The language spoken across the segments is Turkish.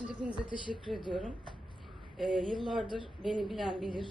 için hepinize teşekkür ediyorum. Ee, yıllardır beni bilen bilir.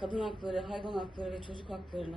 Kadın hakları, hayvan hakları ve çocuk haklarına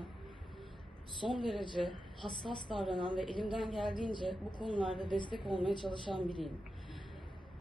son derece hassas davranan ve elimden geldiğince bu konularda destek olmaya çalışan biriyim.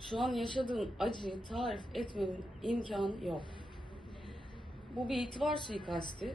Şu an yaşadığım acıyı tarif etmemin imkanı yok. Bu bir itibar suikasti.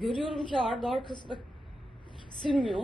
Görüyorum ki ardı arkasında silmiyor.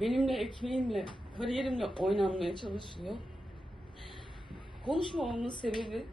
Benimle, ekmeğimle, kariyerimle oynanmaya çalışıyor. Konuşmamamın sebebi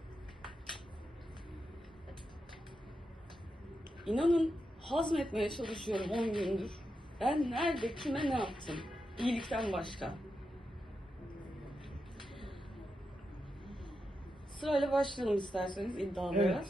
inanın hazmetmeye çalışıyorum 10 gündür. Ben nerede, kime ne yaptım? İyilikten başka. Sırayla başlayalım isterseniz iddialara. Evet.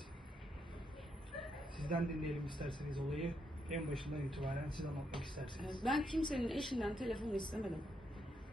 Sizden dinleyelim isterseniz olayı. En başından itibaren siz anlatmak isterseniz. Ben kimsenin eşinden telefon istemedim.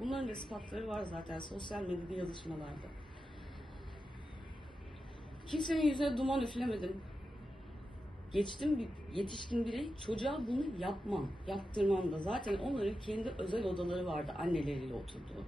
Bunların da ispatları var zaten sosyal medyada yazışmalarda. Kimsenin yüzüne duman üflemedim. Geçtim bir yetişkin birey çocuğa bunu yapmam, yaptırmam da. Zaten onların kendi özel odaları vardı anneleriyle oturduğu.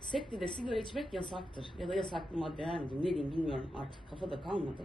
Sette de sigara içmek yasaktır. Ya da yasaklı maddeler mi ne diyeyim bilmiyorum artık kafada kalmadı.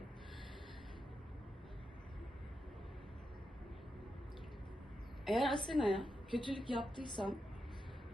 Eğer Asena'ya kötülük yaptıysam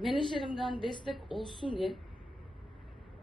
menajerimden destek olsun diye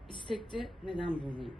istekte neden bulunayım?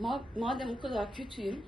Ma- madem o kadar kötüyüm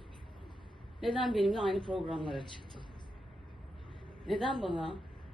neden benimle aynı programlara çıktı? Neden bana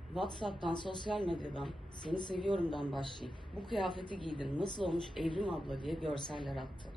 WhatsApp'tan, sosyal medyadan, seni seviyorumdan başlayıp bu kıyafeti giydin, nasıl olmuş Evrim abla diye görseller attı.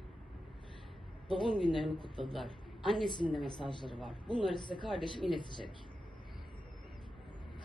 Doğum günlerimi kutladılar. Annesinin de mesajları var. Bunları size kardeşim iletecek.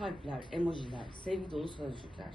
Kalpler, emojiler, sevgi dolu sözcükler.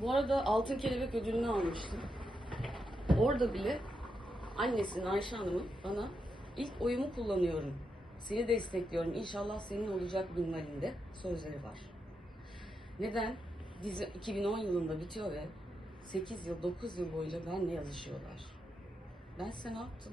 Bu arada Altın Kelebek ödülünü almıştım. Orada bile annesinin Ayşe Hanım'ın bana ilk oyumu kullanıyorum. Seni destekliyorum. İnşallah senin olacak minvalinde sözleri var. Neden? Dizi 2010 yılında bitiyor ve 8 yıl, 9 yıl boyunca benle yazışıyorlar. Ben size ne yaptım?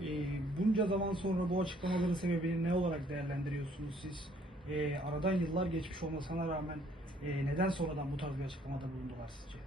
Ee, bunca zaman sonra bu açıklamaların sebebini ne olarak değerlendiriyorsunuz siz? Ee, aradan yıllar geçmiş olmasına rağmen e, neden sonradan bu tarz bir açıklamada bulundular sizce?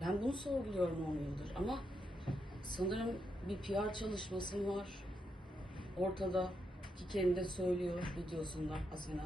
Ben bunu sorguluyorum 10 yıldır ama sanırım bir PR çalışması var ortada ki kendi söylüyor videosunda Asena.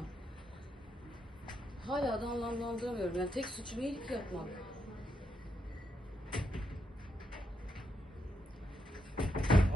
Hala da anlamlandıramıyorum. Yani tek suçum iyilik yapmak.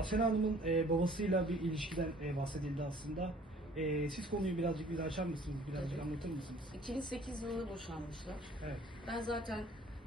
Asena Hanım'ın e, babasıyla bir ilişkiden e, bahsedildi aslında. E, siz konuyu birazcık bize açar mısınız? Birazcık anlatır mısınız? 2008 yılında boşanmışlar. Evet. Ben zaten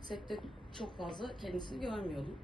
sette çok fazla kendisini görmüyordum.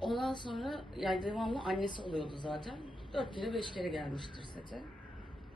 Ondan sonra yani devamlı annesi oluyordu zaten. Dört kere beş kere gelmiştir sete.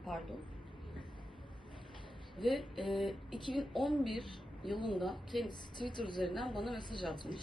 Pardon. Ve e, 2011 yılında kendisi Twitter üzerinden bana mesaj atmış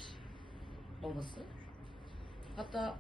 babası. Hatta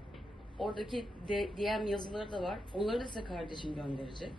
oradaki DM yazıları da var. Onları da size kardeşim gönderecek.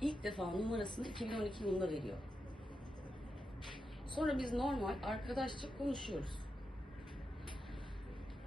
İlk defa numarasını 2012 yılında veriyor. Sonra biz normal arkadaşça konuşuyoruz.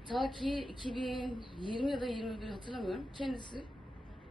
Ta ki 2020 ya da 21 hatırlamıyorum. Kendisi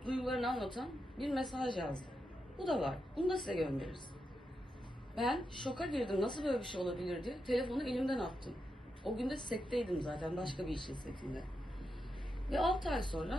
duygularını anlatan bir mesaj yazdı. Bu da var. Bunu da size göndeririz. Ben şoka girdim. Nasıl böyle bir şey olabilir diye. Telefonu elimden attım. O gün de setteydim zaten. Başka bir işin setinde. Ve 6 ay sonra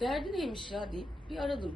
derdi neymiş ya deyip bir aradım.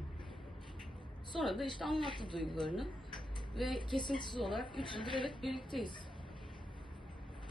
Sonra da işte anlattı duygularını. Ve kesintisiz olarak 3 yıldır evet birlikteyiz.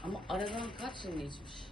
Ama aradan kaç yıl geçmiş?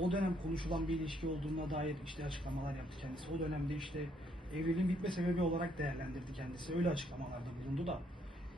O dönem konuşulan bir ilişki olduğuna dair işte açıklamalar yaptı kendisi. O dönemde işte evliliğin bitme sebebi olarak değerlendirdi kendisi. Öyle açıklamalarda bulundu da.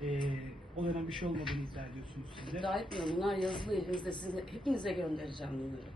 e, o dönem bir şey olmadığını iddia ediyorsunuz siz de. İddia etmiyorum. Bunlar yazılı elimizde. Size, hepinize göndereceğim bunları.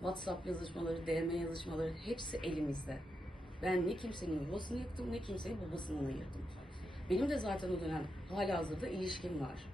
WhatsApp yazışmaları, DM yazışmaları hepsi elimizde. Ben ne kimsenin yuvasını yıktım ne kimsenin babasını ayırdım. Benim de zaten o dönem hala hazırda ilişkim var.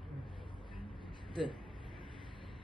Dı.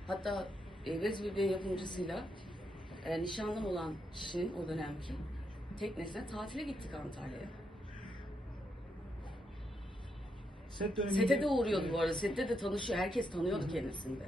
Hatta e, Bebeğin yapımcısıyla e, nişanlım olan kişinin o dönemki teknesine tatile gittik Antalya'ya. Set döneminde, Sete de uğruyordu bu arada. Sette de tanışıyor. Herkes tanıyordu kendisini de.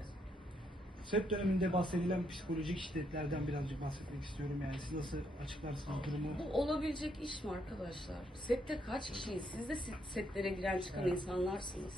Set döneminde bahsedilen psikolojik şiddetlerden birazcık bahsetmek istiyorum. Yani siz nasıl açıklarsınız durumu? Bu olabilecek iş mi arkadaşlar? Sette kaç kişiyiz? Siz de set- setlere giren çıkan Evet. insanlarsınız.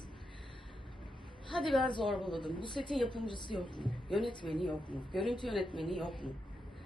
Hadi ben zorbaladım. Bu setin yapımcısı yok mu? Yönetmeni yok mu? Görüntü yönetmeni yok mu?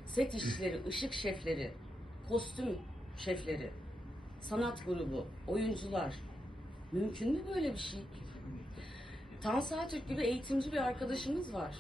Set işçileri, ışık şefleri, kostüm şefleri, sanat grubu, oyuncular. Mümkün mü böyle bir şey? Tansu Atürk gibi eğitimci bir arkadaşımız var.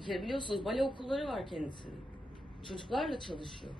Bir kere biliyorsunuz bale okulları var kendisinin. Çocuklarla çalışıyor.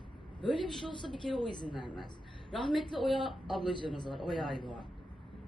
Böyle bir şey olsa bir kere o izin vermez. Rahmetli Oya ablacığımız var, Oya Aydoğan.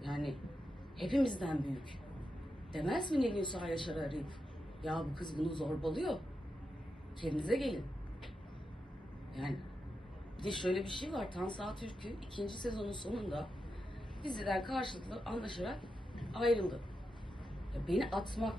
Yani hepimizden büyük. Demez mi Nilgün Suha Yaşar arayıp, ya bu kız bunu zorbalıyor. Kendinize gelin. Yani bir de şöyle bir şey var. Tansu Atürk'ü ikinci sezonun sonunda diziden karşılıklı anlaşarak ayrıldı. Ya beni atmak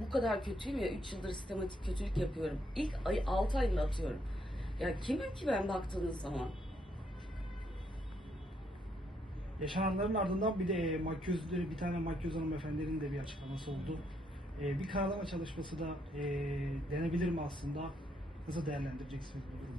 bu kadar kötüyüm ya 3 yıldır sistematik kötülük yapıyorum. İlk ay 6 ayında atıyorum. Ya kimim ki ben baktığınız zaman? Yaşananların ardından bir de e, makyözleri, bir tane makyöz hanımefendinin de bir açıklaması oldu. E, bir karalama çalışması da e, denebilir mi aslında? Nasıl değerlendireceksiniz bu durumu?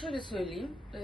Şöyle söyleyeyim. E,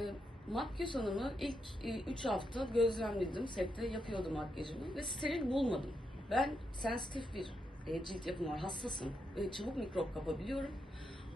makyöz hanımı ilk 3 hafta gözlemledim. Sette yapıyordu makyajımı ve steril bulmadım. Ben sensitif bir e, cilt yapım var. Hassasım. ve çabuk mikrop kapabiliyorum.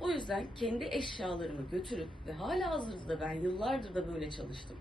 O yüzden kendi eşyalarımı götürüp ve hala hazırda ben yıllardır da böyle çalıştım.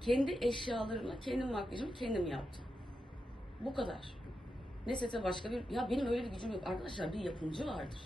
Kendi eşyalarımla kendim makyajımı kendim yaptım. Bu kadar. Ne sete başka bir... Ya benim öyle bir gücüm yok. Arkadaşlar bir yapımcı vardır.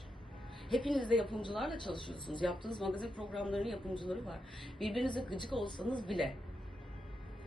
Hepiniz de yapımcılarla çalışıyorsunuz. Yaptığınız magazin programlarının yapımcıları var. Birbirinize gıcık olsanız bile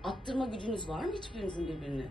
attırma gücünüz var mı hiçbirinizin birbirine?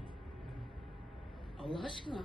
Allah aşkına.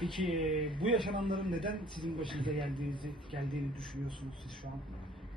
Peki e, bu yaşananların neden sizin başınıza geldiğinizi geldiğini düşünüyorsunuz siz şu an?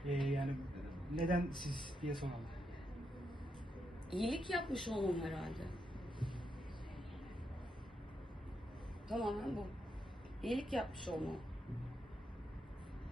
E, yani neden siz diye soralım. İyilik yapmış olmam herhalde. Tamamen bu. İyilik yapmış olmam.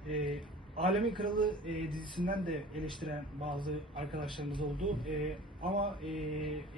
E, Alemin Kralı e, dizisinden de eleştiren bazı arkadaşlarımız oldu. E, ama e,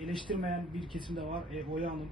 eleştirmeyen bir kesim de var. E, Oya Hanım,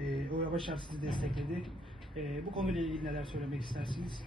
e, Oya Başar sizi destekledi. E, bu konuyla ilgili neler söylemek istersiniz?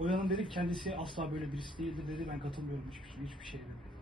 Oya Hanım dedi kendisi asla böyle birisi değildir dedi. Ben katılmıyorum hiçbir, şey- hiçbir şeye dedi.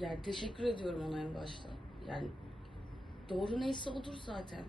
Yani teşekkür ediyorum ona en başta. Yani doğru neyse odur zaten.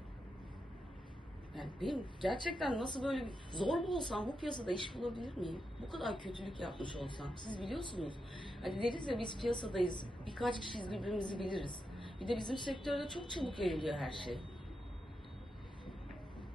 Yani benim gerçekten nasıl böyle bir zorba olsam bu piyasada iş bulabilir miyim? Bu kadar kötülük yapmış olsam. Siz biliyorsunuz. Hani deriz ya biz piyasadayız. Birkaç kişiyiz birbirimizi biliriz. Bir de bizim sektörde çok çabuk yayılıyor her şey.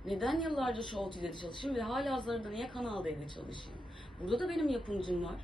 Neden yıllarca Show TV'de çalışayım ve hala hazırda niye Kanal D'de çalışayım? Burada da benim yapımcım var.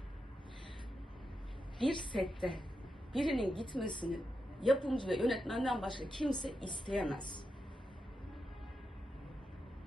Bir sette birinin gitmesini yapımcı ve yönetmenden başka kimse isteyemez.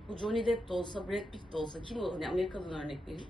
Bu Johnny Depp de olsa, Brad Pitt de olsa, kim olur, yani Amerika'dan örnek vereyim.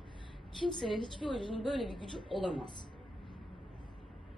Kimsenin, hiçbir oyuncunun böyle bir gücü olamaz.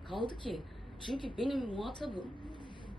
Kaldı ki, çünkü benim muhatabım,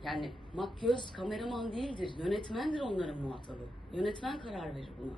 yani makyöz, kameraman değildir, yönetmendir onların muhatabı. Yönetmen karar verir buna.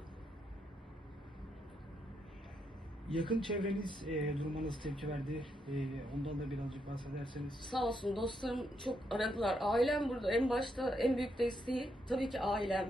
Yakın çevreniz e, duruma nasıl tepki verdi? E, ondan da birazcık bahsederseniz. Sağ olsun dostlarım çok aradılar. Ailem burada. En başta en büyük desteği tabii ki ailem.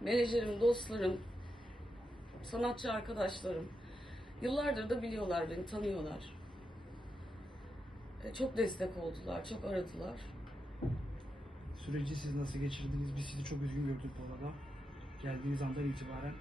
Menajerim, dostlarım, sanatçı arkadaşlarım. Yıllardır da biliyorlar beni, tanıyorlar. E, Çok destek oldular, çok aradılar. Süreci siz nasıl geçirdiniz? Biz sizi çok üzgün gördük bu arada. Geldiğiniz andan itibaren.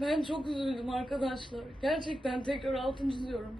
Ben çok üzüldüm arkadaşlar. Gerçekten tekrar altını çiziyorum.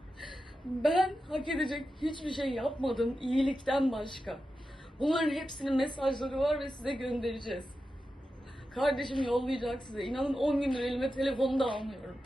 Ben hak edecek hiçbir şey yapmadım iyilikten başka. Bunların hepsinin mesajları var ve size göndereceğiz. Kardeşim yollayacak size. İnanın 10 gündür elime telefonu da almıyorum.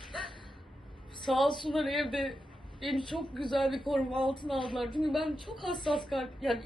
Sağ olsunlar evde beni çok güzel bir koruma altına aldılar. Çünkü ben çok hassas kalp, yani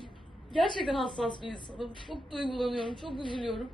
gerçekten hassas bir insanım. Çok duygulanıyorum, çok üzülüyorum.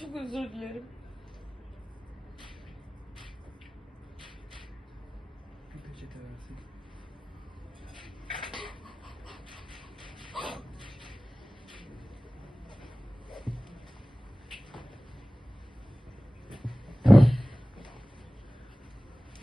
Çok özür dilerim. Bir peçete versin.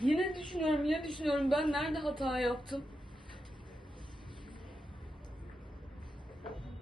Yine düş düşünüyorum, yine düşünüyorum. Ben nerede hata yaptım?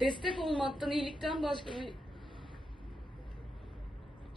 Destek olmaktan, iyilikten başka bir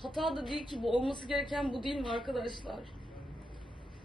hata da değil ki bu. Olması gereken bu değil mi arkadaşlar?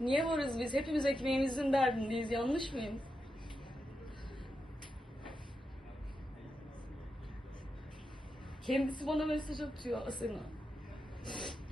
Niye varız biz? Hepimiz ekmeğimizin derdindeyiz. Yanlış mıyım? Kendisi bana mesaj atıyor Asena.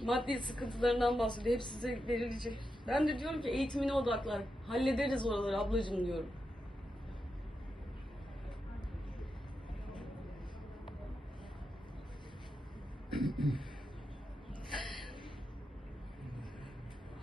Maddi sıkıntılarından bahsediyor. Hep size verilecek. Ben de diyorum ki eğitimine odaklan. Hallederiz oraları ablacığım diyorum.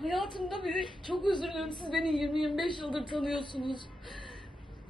Hayatımda biri çok özür siz beni 20-25 yıldır tanıyorsunuz.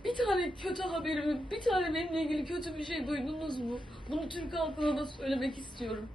Bir tane kötü haberimi, bir tane benimle ilgili kötü bir şey duydunuz mu? Bunu Türk halkına da söylemek istiyorum.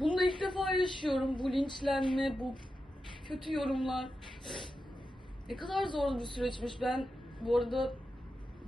Bunu da ilk defa yaşıyorum. Bu linçlenme, bu kötü yorumlar. Ne kadar zor bir süreçmiş. Ben bu arada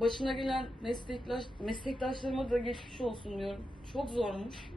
başına gelen meslektaş, meslektaşlarıma da geçmiş olsun diyorum. Çok zormuş.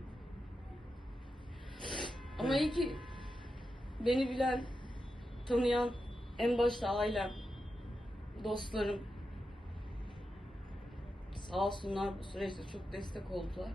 Ama iyi ki beni bilen, tanıyan en başta ailem, dostlarım sağ olsunlar bu süreçte çok destek oldular.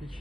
Peki.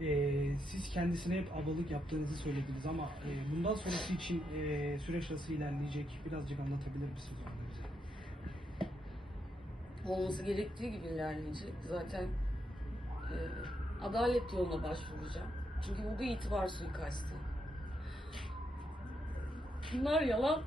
Ee, siz kendisine hep abalık yaptığınızı söylediniz ama e, bundan sonrası için e, süreç nasıl ilerleyecek? Birazcık anlatabilir misiniz bize? olması gerektiği gibi ilerleyecek. Zaten e, adalet yoluna başvuracağım. Çünkü bu bir itibar suikastı. Bunlar yalan.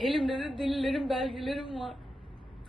Elimde de delillerim, belgelerim var.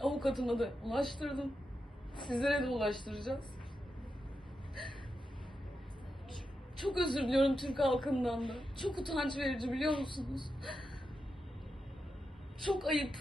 Avukatıma da ulaştırdım. Sizlere de ulaştıracağız. Çok özür diliyorum Türk halkından da. Çok utanç verici biliyor musunuz? Çok ayıp.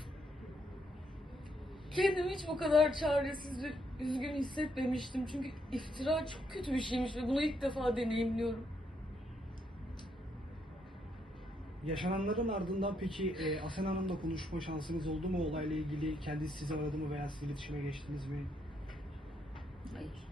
Kendimi hiç bu kadar çaresiz ve üzgün hissetmemiştim. Çünkü iftira çok kötü bir şeymiş ve bunu ilk defa deneyimliyorum. Yaşananların ardından peki e, Asena Hanım'la konuşma şansınız oldu mu olayla ilgili? Kendisi sizi aradı mı veya siz iletişime geçtiniz mi? Hayır.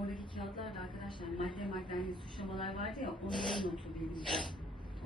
Oradaki kağıtlarda arkadaşlar madde madde hani suçlamalar vardı ya onların notu benim.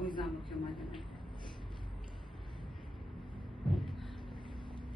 O yüzden bakıyorum madde madde.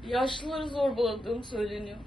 Yaşlıları zorbaladığım söyleniyor.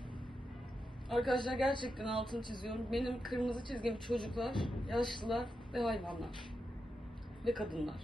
Arkadaşlar gerçekten altını çiziyorum. Benim kırmızı çizgim çocuklar, yaşlılar ve hayvanlar. Ve kadınlar.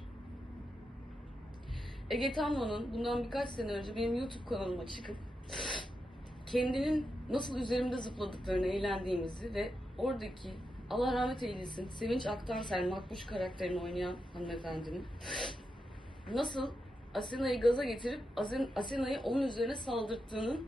Ege Tanman'ın bundan birkaç sene önce benim YouTube kanalıma çıkıp kendinin nasıl üzerimde zıpladıklarını eğlendiğimizi ve oradaki Allah rahmet eylesin Sevinç Aktansel Makbuş karakterini oynayan hanımefendinin nasıl Asena'yı gaza getirip Asen- Asena'yı onun üzerine saldırttığının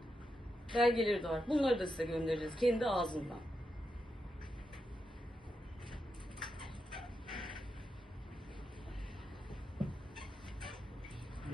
belgeleri de var. Bunları da size göndeririz kendi ağzından.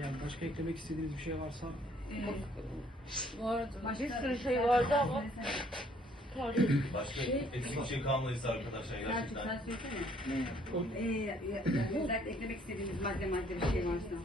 Yani başka eklemek istediğiniz bir şey varsa Vardı. başka- bir sürü şey vardı ama pardon. Başka Şey- eksik bir şey kalmadıysa arkadaşlar gerçekten. sen söylesene. Ee, özellikle eklemek istediğiniz madde madde bir şey varsa.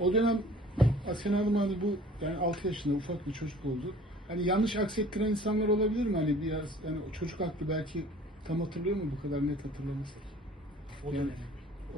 O dönem Asena Hanım hani bu yani 6 yaşında ufak bir çocuk oldu. Hani yanlış aksettiren insanlar olabilir mi? Hani biraz yani o çocuk aklı belki tam hatırlıyor mu bu kadar net hatırlaması? o Yani- dönem.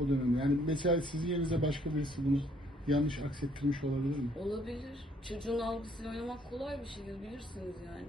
O dönem yani mesela sizin yerinizde başka birisi bunu yanlış aksettirmiş olabilir mi? Olabilir. Çocuğun algısıyla oynamak kolay bir şeydir bilirsiniz yani.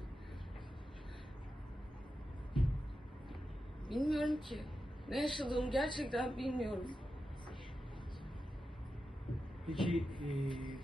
Bilmiyorum ki. Ne yaşadığımı gerçekten bilmiyorum. Peki e,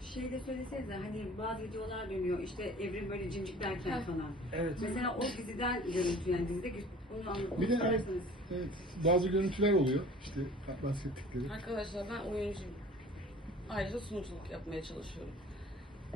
Şey de söylesenize hani bazı videolar dönüyor işte Evrim böyle cimciklerken Heh. falan. evet Mesela o diziden görüntü yani dizide gö- onu Bir de- isterseniz. Evet, bazı görüntüler oluyor işte bahsettikleri. Arkadaşlar ben oyuncuyum. Ayrıca sunuculuk yapmaya çalışıyorum.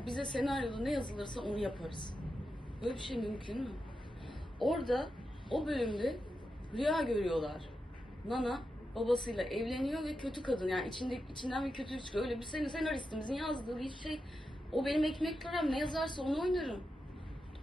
Bize senaryoda ne yazılırsa onu yaparız. Böyle bir şey mümkün mü? Orada o bölümde rüya görüyorlar. Nana babasıyla evleniyor ve kötü kadın yani içinde içinden bir kötülük çıkıyor. Öyle bir senin senaristimizin yazdığı bir şey. O benim ekmek törem ne yazarsa onu oynarım.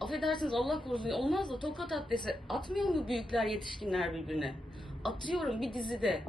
Affedersiniz Allah korusun olmaz da tokat at dese atmıyor mu büyükler yetişkinler birbirine? Atıyorum bir dizide.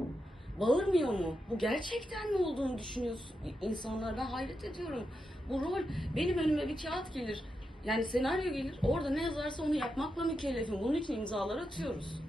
Bağırmıyor mu? Bu gerçekten mi olduğunu düşünüyorsun insanlar? Ben hayret ediyorum. Bu rol benim önüme bir kağıt gelir. Yani senaryo gelir. Orada ne yazarsa onu yapmakla mükellefim. Bunun için imzalar atıyoruz.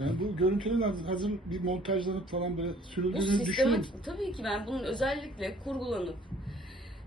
Yani bu görüntülerin hazır- bir montajlanıp falan böyle Bu sürüldüğünü düşünün. sistematik, tabii ki ben bunun özellikle kurgulanıp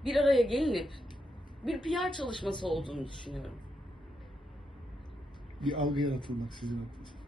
bir araya gelinip bir PR çalışması olduğunu düşünüyorum. Bir algı yaratılmak sizin aklınızda.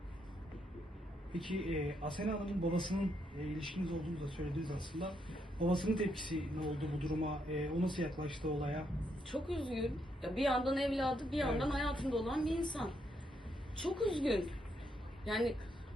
Peki e, Asena Hanım'ın babasının e, ilişkiniz olduğunu da söylediniz aslında. Babasının tepkisi ne oldu bu duruma? E, o nasıl yaklaştı olaya? Çok üzgün. Ya bir yandan evladı, bir yandan Evet. hayatında olan bir insan. Çok üzgün. Yani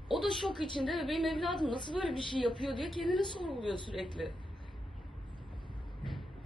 o da şok içinde ve benim evladım nasıl böyle bir şey yapıyor diye kendini sorguluyor sürekli.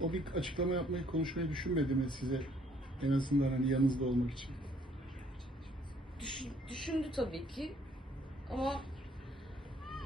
O bir açıklama yapmayı, konuşmayı düşünmedi mi size? En azından hani yanınızda olmak için. Düşün- düşündü tabii ki. Ama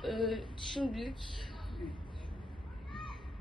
e, şimdilik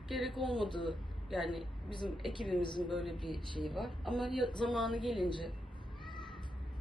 gerek olmadığı yani bizim ekibimizin böyle bir şeyi var. Ama ya- zamanı gelince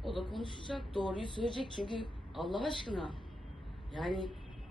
o da konuşacak, doğruyu söyleyecek çünkü Allah aşkına yani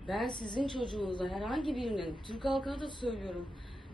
ben sizin çocuğunuza herhangi birinin, Türk halkına da söylüyorum,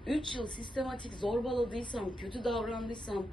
3 yıl sistematik zorbaladıysam, kötü davrandıysam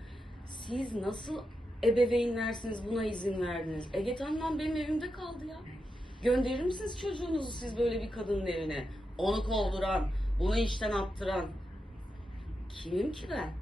siz nasıl ebeveynlersiniz buna izin verdiniz? Ege Tanman benim evimde kaldı ya. Gönderir misiniz çocuğunuzu siz böyle bir kadının evine? Onu kovduran, bunu işten attıran. Kimim ki ben?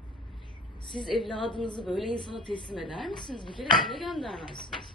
Siz evladınızı böyle insana teslim eder misiniz? Bir kere bile göndermezsiniz.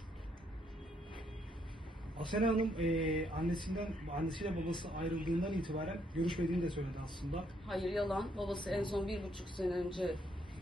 Asena Hanım e, annesinden, annesiyle babası ayrıldığından itibaren görüşmediğini de söyledi aslında. Hayır yalan. Babası en son bir buçuk sene önce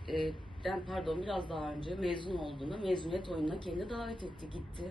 e, den pardon biraz daha önce mezun olduğunda mezuniyet oyununa kendi davet etti gitti.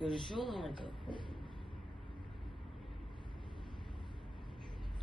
Görüşüyorlardı.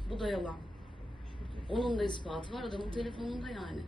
Bu da yalan. Onun da ispatı var adamın telefonunda yani.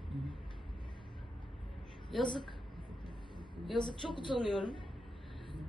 Yazık. Yazık çok utanıyorum.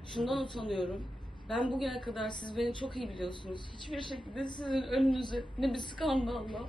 Şundan utanıyorum. Ben bugüne kadar siz beni çok iyi biliyorsunuz. Hiçbir şekilde sizin önünüze ne bir skandalla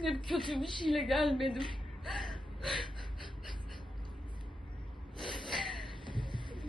ne bir kötü bir şeyle gelmedim.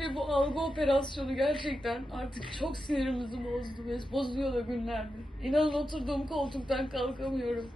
Ve bu algı operasyonu gerçekten artık çok sinirimizi bozdu ve bozuyor da günlerdir. İnanın oturduğum koltuktan kalkamıyorum.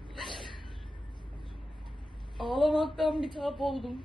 Ağlamaktan bitap oldum.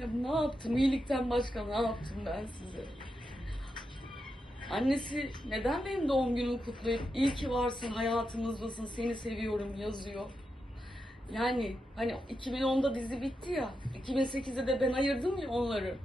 Ya ne yaptım? İyilikten başka ne yaptım ben size? Annesi neden benim doğum günümü kutlayıp iyi ki varsın hayatımızdasın seni seviyorum yazıyor. Yani hani 2010'da dizi bitti ya 2008'de de ben ayırdım ya onları.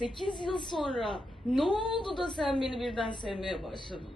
8 yıl sonra ne oldu da sen beni birden sevmeye başladın?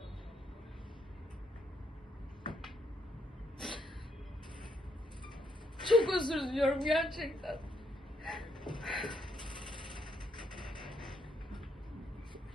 Çok özür diliyorum gerçekten.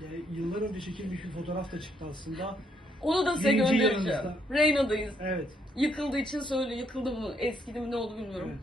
Yani yıllar önce çekilmiş bir fotoğraf da çıktı aslında. Onu da size Birinci göndereceğim. yanınızda. Reyna'dayız. Evet. Yıkıldığı için söyle yıkıldı mı eskidi mi ne oldu bilmiyorum. evet.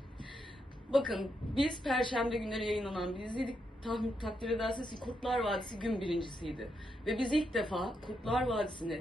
Bakın biz Perşembe günleri yayınlanan bir diziydik. Tahmin takdir ederseniz ki Kurtlar Vadisi gün birincisiydi. Ve biz ilk defa Kurtlar Vadisi'ni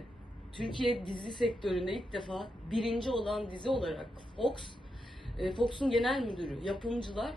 Türkiye dizi sektöründe ilk defa birinci olan dizi olarak Fox, e, Fox'un genel müdürü, yapımcılar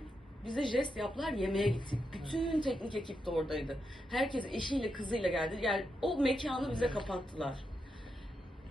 bize jest yaptılar yemeğe gittik. Bütün teknik ekip de oradaydı. Herkes eşiyle kızıyla geldi. Yani o mekanı bize kapattılar.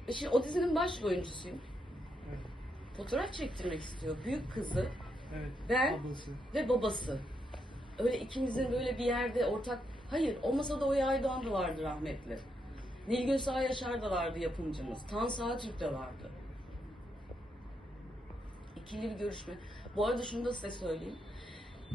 E Şimdi o dizinin başrol oyuncusuyum. Fotoğraf çektirmek istiyor. Büyük kızı Evet. Ben- Ablası. ve babası. Öyle ikimizin böyle bir yerde ortak... Hayır, o masada Oya Aydoğan da vardı rahmetli. Nilgün Sağ Yaşar da vardı yapımcımız. Tan Sağtürk de vardı. İkili bir görüşme. Bu arada şunu da size söyleyeyim.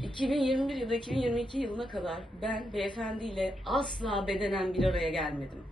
2021 ya da 2022 yılına kadar ben beyefendiyle asla bedenen bir araya gelmedim.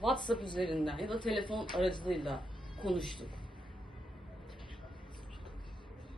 WhatsApp üzerinden ya da telefon aracılığıyla konuştuk.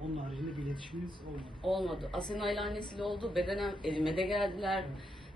Onun haricinde bir iletişiminiz olmadı. Olmadı. Asena ile annesiyle oldu. Bedenen evime de geldiler.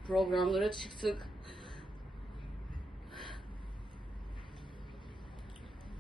Programlara çıktık.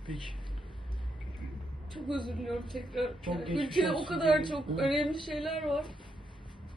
Peki. Çok özür diliyorum tekrar. Çok Yani geçmiş Ülkede o kadar çok önemli şeyler var.